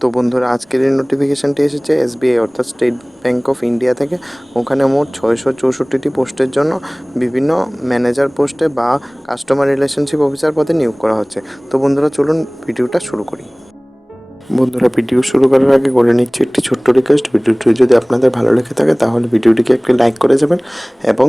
তো বন্ধুরা, আজকের এই নোটিফিকেশানটি এসেছে এসবিআই অর্থাৎ স্টেট ব্যাঙ্ক অফ ইন্ডিয়া থেকে। ওখানে মোট ছয়শো চৌষট্টিটি পোস্টের জন্য বিভিন্ন ম্যানেজার পোস্টে বা কাস্টমার রিলেশনশিপ অফিসার পদে নিয়োগ করা হচ্ছে। তো বন্ধুরা, চলুন ভিডিওটা শুরু করি। বন্ধুরা, ভিডিও শুরু করার আগে করে নিচ্ছি একটি ছোট্ট রিকোয়েস্ট ভিডিওটি যদি আপনাদের ভালো লেগে থাকে, তাহলে ভিডিওটিকে একটি লাইক করে যাবেন এবং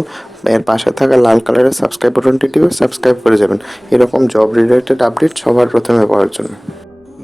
এর পাশে থাকা লাল কালারের সাবস্ক্রাইব বাটনটি টিপে সাবস্ক্রাইব করে যাবেন। এরকম জব রিলেটেড আপডেট সবার প্রথমে পাওয়ার জন্য।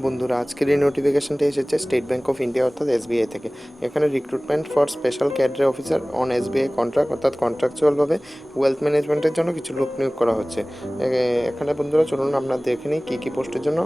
বন্ধুরা, আজকের এই নোটিফিকেশনটা এসেছে স্টেট ব্যাঙ্ক অফ ইন্ডিয়া অর্থাৎ এসবিআই থেকে। এখানে recruitment for special cadre officer on SBI contract অর্থাৎ কন্ট্রাকচুয়ালভাবে ওয়েলথ ম্যানেজমেন্টের জন্য কিছু লোক নিয়োগ করা হচ্ছে। এখানে বন্ধুরা চলুন আমরা দেখে নিই কী কী পোস্টের জন্য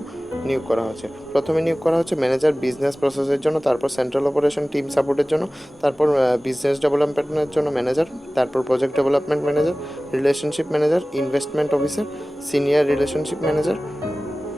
নিয়োগ করা হচ্ছে। প্রথমে নিয়োগ করা হচ্ছে ম্যানেজার বিজনেস প্রসেসের জন্য, তারপর সেন্ট্রাল অপারেশন টিম সাপোর্টের জন্য, তারপর বিজনেস ডেভেলপমেন্টের জন্য ম্যানেজার তারপর project development manager relationship manager investment officer senior relationship manager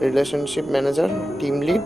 relationship manager team lead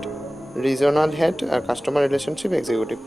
regional head আর কাস্টমার রিলেশনশিপ এক্সিকিউটিভ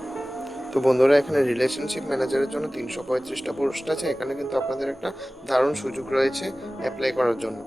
তো বন্ধুরা, এখানে রিলেশনশিপ ম্যানেজারের জন্য তিনশো পঁয়ত্রিশটা পোস্ট আছে। এখানে কিন্তু আপনাদের একটা দারুণ সুযোগ রয়েছে অ্যাপ্লাই করার জন্য।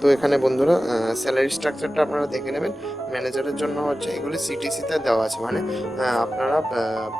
তো এখানে বন্ধুরা স্যালারি স্ট্রাকচারটা আপনারা দেখে নেবেন। ম্যানেজারের জন্য হচ্ছে এগুলি সিটিসিতে দেওয়া আছে। মানে আপনারা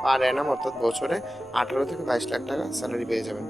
পার অ্যানাম অর্থাৎ বছরে আঠারো থেকে বাইশ লাখ টাকা স্যালারি পেয়ে যাবেন।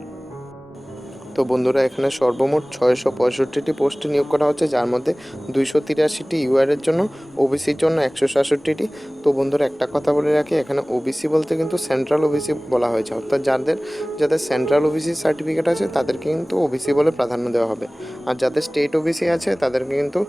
তো বন্ধুরা, এখানে সর্বমোট ছয়শো পঁয়ষট্টিটি পোস্টে নিয়োগ করা হচ্ছে, যার মধ্যে দুইশো তিরাশিটি ইউআরের জন্য ওবিসির জন্য একশো সাতষট্টিটি। তো বন্ধুরা, একটা কথা বলে রাখি, এখানে ওবিসি বলতে কিন্তু সেন্ট্রাল ওবিসি বলা হয়েছে, অর্থাৎ যাদের যাদের সেন্ট্রাল ওবিসি সার্টিফিকেট আছে, তাদেরকে কিন্তু ওবিসি বলে প্রাধান্য দেওয়া হবে। আর যাদের স্টেট ওবিসি আছে, তাদেরকে কিন্তু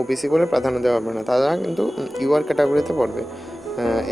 ওবিসি বলে প্রাধান্য দেওয়া হবে না, তারা কিন্তু ইউআর ক্যাটাগরিতে পড়বে।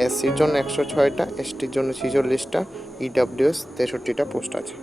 এসসির জন্য একশো ছয়টা এসটির জন্য ছিচল্লিশটা ইডাব্লিউএস তেষট্টিটা পোস্ট আছে।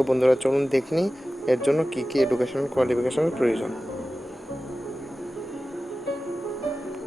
তো বন্ধুরা, চলুন দেখে নিই এর জন্য কী কী এডুকেশনাল কোয়ালিফিকেশনের প্রয়োজন।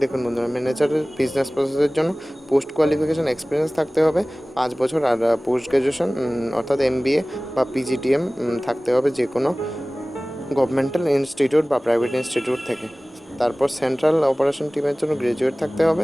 দেখুন বন্ধুরা ম্যানেজারের বিজনেস প্রসেসের জন্য পোস্ট কোয়ালিফিকেশন এক্সপিরিয়েন্স থাকতে হবে, পাঁচ বছর আর পোস্ট গ্রাজুয়েশন অর্থাৎ এম বা পিজিটিএম থাকতে হবে যে কোনো গভর্নমেন্টাল ইনস্টিটিউট বা প্রাইভেট ইনস্টিটিউট থেকে। তারপর সেন্ট্রাল অপারেশন টিমের জন্য গ্রাজুয়েট থাকতে হবে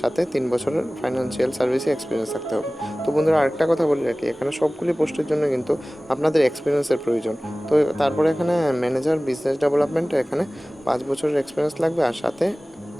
সাথে তিন বছরের ফাইন্যান্সিয়াল সার্ভিসে এক্সপিরিয়েন্স থাকতে হবে। তো বন্ধুরা, আরেকটা কথা বলে রাখি, এখানে সবগুলি পোস্টের জন্য কিন্তু আপনাদের এক্সপিরিয়েন্সের প্রয়োজন। তো তারপরে এখানে ম্যানেজার বিজনেস ডেভেলপমেন্ট এখানে পাঁচ বছরের এক্সপিরিয়েন্স লাগবে আর সাথে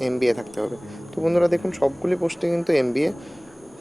এম থাকতে হবে। তো বন্ধুরা, দেখুন, সবগুলি পোস্টে কিন্তু এম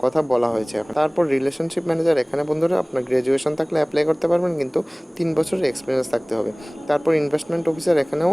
কথা বলা হয়েছে তারপর রিলেশনশিপ ম্যানেজার এখানে বন্ধুরা আপনার গ্র্যাজুয়েশন থাকলে অ্যাপ্লাই করতে পারবেন, কিন্তু তিন বছরের এক্সপিরিয়েন্স থাকতে হবে। তারপর ইনভেস্টমেন্ট অফিসার এখানেও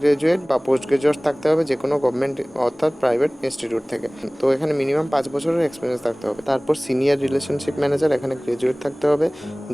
গ্র্যাজুয়েট বা পোস্ট গ্রাজুয়েট থাকতে হবে যে কোনো গভর্নমেন্ট অর্থাৎ প্রাইভেট ইনস্টিটিউট থেকে। তো এখানে মিনিমাম পাঁচ বছরের এক্সপিরিয়েন্স থাকতে হবে। তারপর সিনিয়র রিলেশনশিপ ম্যানেজার এখানে গ্র্যাজুয়েট থাকতে হবে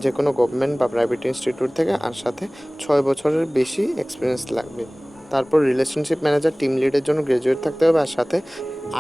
যে কোনো গভর্নমেন্ট বা প্রাইভেট ইনস্টিটিউট থেকে, আর সাথে ছয় বছরের বেশি এক্সপিরিয়েন্স লাগবে। তারপর রিলেশনশিপ ম্যানেজার টিম লিডের জন্য গ্র্যাজুয়েট থাকতে হবে আর সাথে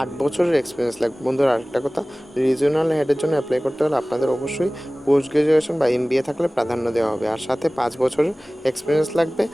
আট বছরের এক্সপিরিয়েন্স লাগবে। বন্ধুরা, আরেকটা কথা রিজিওনাল হেডের জন্য অ্যাপ্লাই করতে হলে আপনাদের অবশ্যই পোস্ট গ্রাজুয়েশন বা এম থাকলে প্রাধান্য দেওয়া হবে। আর সাথে পাঁচ বছরের এক্সপিরিয়েন্স লাগবে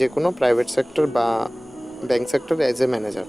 যে কোনো প্রাইভেট সেক্টর বা bank sector as a manager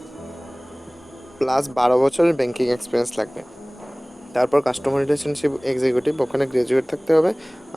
plus বারো বছরের ব্যাংকিং এক্সপিরিয়েন্স লাগবে। তারপর কাস্টমার রিলেশনশিপ এক্সিকিউটিভ ওখানে গ্রাজুয়েট থাকতে হবে।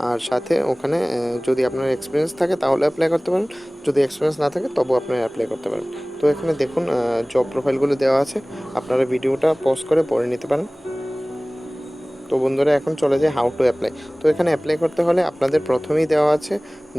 আর সাথে ওখানে যদি আপনার এক্সপিরিয়েন্স থাকে তাহলে অ্যাপ্লাই করতে পারেন। যদি এক্সপিরিয়েন্স না থাকে তবুও আপনারা অ্যাপ্লাই করতে পারেন। তো এখানে দেখুন জব প্রোফাইলগুলো দেওয়া আছে। আপনারা ভিডিওটা পজ করে পড়ে নিতে পারেন। তো বন্ধুরা, এখন চলে যায় হাউ টু অ্যাপ্লাই তো এখানে অ্যাপ্লাই করতে হলে আপনাদের প্রথমেই দেওয়া আছে,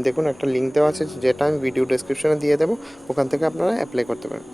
দেখুন একটা লিঙ্ক দেওয়া আছে, যেটা আমি ভিডিও ডেসক্রিপশনে দিয়ে দেবো। ওখান থেকে আপনারা অ্যাপ্লাই করতে পারেন।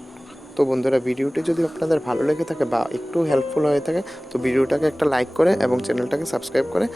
তো বন্ধুরা, ভিডিওটি যদি আপনাদের ভালো লেগে থাকে বা একটু হেল্পফুল হয়ে থাকে, তো ভিডিওটাকে একটা লাইক করে এবং চ্যানেলটাকে সাবস্ক্রাইব করে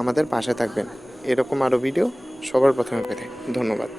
আমাদের পাশে থাকবেন। এরকম আরও ভিডিও সবার প্রথমে পেতে। ধন্যবাদ।